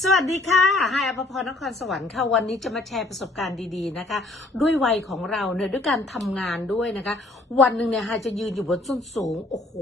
สวัสดีค่ะไฮอภพรนครสวรรค์ค่ะ วันนี้จะมาแชร์ประสบการณ์ดีๆนะคะ ด้วยวัยของเราเนี่ยด้วยการทำงานด้วยนะคะ วันหนึ่งเนี่ยไฮจะยืนอยู่บนส้นสูง โอ้โห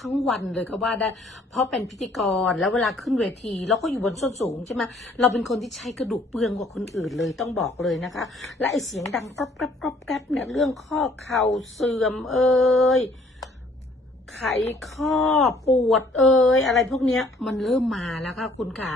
ทั้งวันเลยก็ว่าได้ เพราะเป็นพิธีกรแล้วเวลาขึ้นเวทีเราก็อยู่บนส้นสูงใช่ไหมเราเป็นคนที่ใช้กระดูกเปลืองกว่าคนอื่นเลยต้องบอกเลยนะคะ และไอเสียงดังกรอบกรอบกรอบกรอบเนี่ยเรื่องข้อเข่าเสื่อมเอ่ย ขข้อปวดเอ่ยอะไรพวกเนี้ยมันเริ่มมาแล้วค่ะคุณขา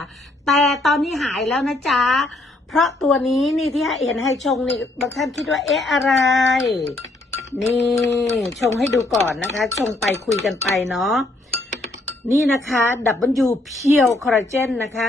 แต่ตอนนี้หายแล้วนะจ๊ะ เพราะตัวนี้นี่ที่เห็นให้ชงนี่บางท่านคิดว่าเอ๊ะอะไร นี่ชงให้ดูก่อนนะคะ ชงไปคุยกันไปเนาะนี่นะคะ W เพียวคอลลาเจนนะคะ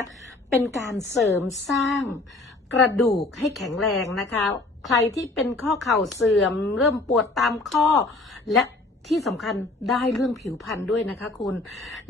เป็นการเสริมสร้างกระดูกให้แข็งแรงนะคะ ใครที่เป็นข้อเข่าเสื่อม เริ่มปวดตามข้อ และ ที่สำคัญได้เรื่องผิวพรรณด้วยนะคะคุณ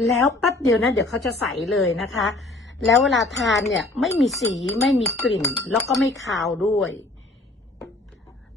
แล้วแป๊บเดียวนะเดี๋ยวเขาจะใสเลยนะคะ แล้วเวลาทานเนี่ยไม่มีสีไม่มีกลิ่น แล้วก็ไม่คาวด้วย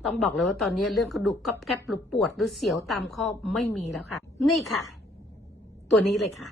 ต้องบอกเลยว่าตอนนี้เรื่องกระดูกก๊อบแก๊บหรือปวดหรือเสียวตามข้อไม่มีแล้วค่ะ นี่ค่ะ ตัวนี้เลยค่ะ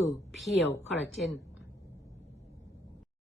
W เพียวคอลลาเจน